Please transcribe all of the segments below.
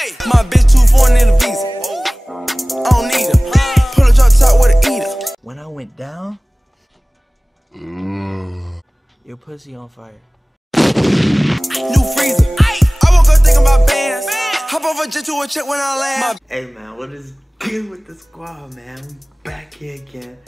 Hey, my bitch too foreign in the visa. I don't need her. Pull a drop top with a eater. When I went down, your pussy on fire. New freezer. I woke up thinking about bands. Hop over jet to a check when I land. Hey man, what is good with the squad, man? We back here again.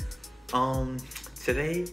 Um, today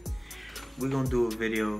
we're gonna do a video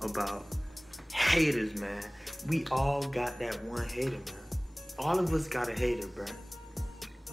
about haters, man. We all got that one hater, man. All of us got a hater, bro.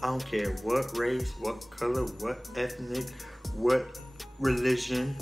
I don't care what race, what color, what ethnic, what religion,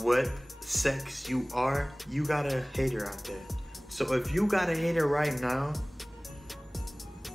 what sex you are, you got a hater out there. So if you got a hater right now,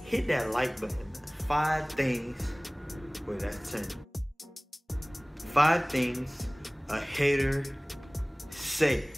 hit that like button. Five things, wait, that's 10. Five things a hater say,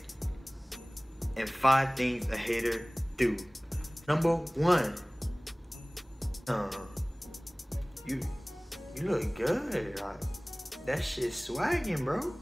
and five things a hater do. Number one, uh, you you look good. Like, that shit swagging, bro.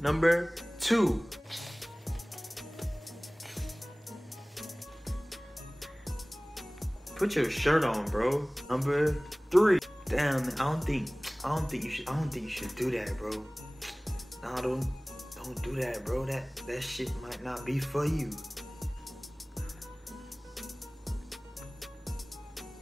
Number two. Put your shirt on, bro. Number three. Damn, I don't think I don't think you should I don't think you should do that, bro. Nah, don't don't do that, bro. That that shit might not be for you.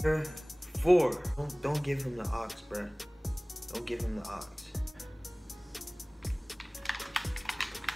Number Four. Don't don't give him the aux, bro. Don't give him the aux.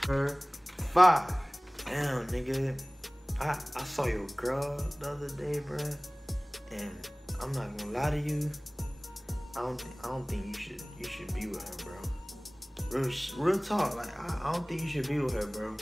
Number five. Damn, nigga. I, I saw your girl the other day, bruh. And I'm not gonna lie to you. I don't think I don't think you should you should be with her, bro. Real real talk. Like I, I don't think you should be with her, bro.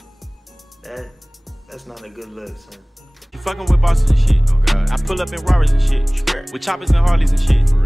That that's not a good look, son. You fucking with bosses and shit. Oh God. Pull up in Rarers and shit. With choppers and Harleys and shit.